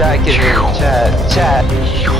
at him. Chat, chat. Yo.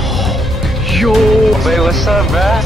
Yo. Wait, what's up, bruh?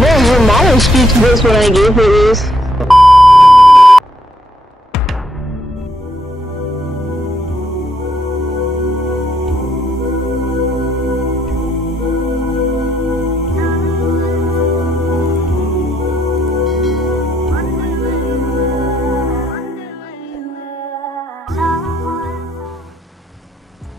Man, your mom was this when I gave her this.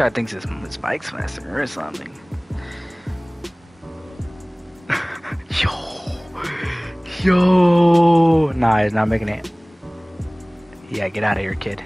Guy thinks his, his bike's faster or something. Yo. Yo. Nah, he's not making it. Yeah, get out of here, kid.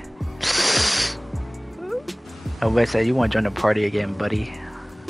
Nobody said you want to join the party again, buddy.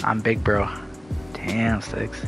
I'm big bro. Damn, six.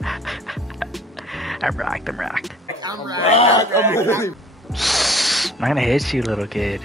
I'm rocked, I'm rocked. I'm right. I'm right. I'm not gonna hit you, little kid.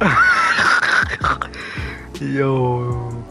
Yo.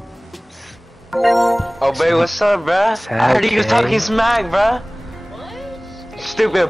Oh, babe, what's up, bruh? Sad I heard you day. talking smack, bruh. Stupid.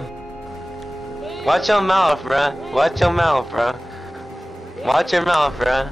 Watch your mouth, bruh. Watch your mouth, bruh. Watch your mouth, bruh.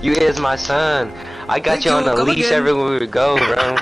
You is my son. I got you on the leash again. everywhere we go, bro.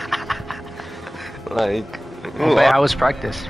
like, Oh, wait, how was practice?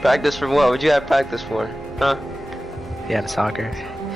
practice for what? What'd you have practice for? Huh? Yeah, the soccer.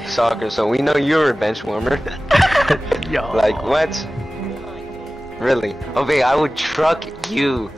Soccer. So we know you're a bench warmer. Yo. Like what? Really? Okay, I would truck you,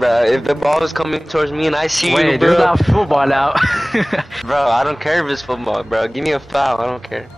bruh. If the ball is coming towards me and I see Wait, you, there's bro, not football out. bro, I don't care if it's football, bro. Give me a foul. I don't care.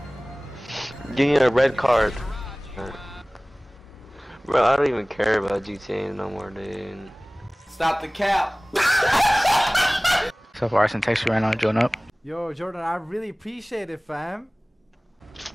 Give me a red card. Bro, I don't even care about GTA no more, dude. Stop the cap. so far, Arson text you right now, join up. Yo, Jordan, I really appreciate it, fam.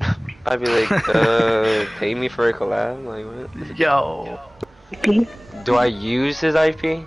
I'd be like, uh, pay me for a collab? Like, what? Yo. Do I use his IP?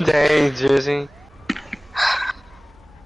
Dang, Jersey.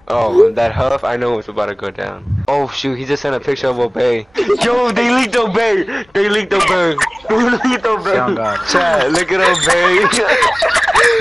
Oh, that huff, I know what's about to go down. Oh shoot, he just sent a picture of Obey. Yo, they leaked Obey! They leaked Obey! They leaked Obey! Sound Chat, look at Obey!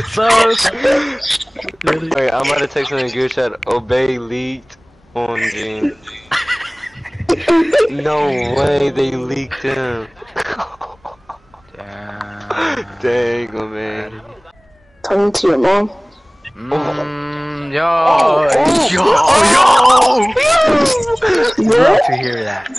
so Wait, I'm about to text him in the group chat. Obey leaked on game. No way, they leaked him. Damn. Dang, man. Talking to your mom. Mm, Oh, oh, yo. yo. Yo. Love to hear that.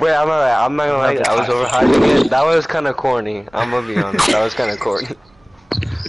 Wait, I'm alright. I'm not gonna lie. I was overhyping it. That was kind of corny. I'm gonna be honest. That was kind of corny.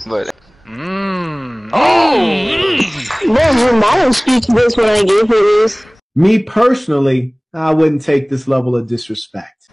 But Mmm. Oh. Man, your mom was speechless when I gave her this. Me personally, I wouldn't take this level of disrespect.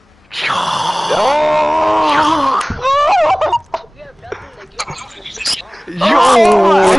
I know oh!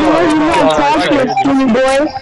You not talking, skinny boy.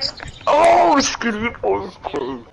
oh, skinny boy.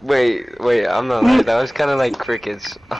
Wait, wait. I'm not lying. That was kind of like crickets.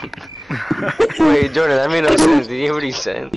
wait, Jordan. That made no sense. Did you hear what he said?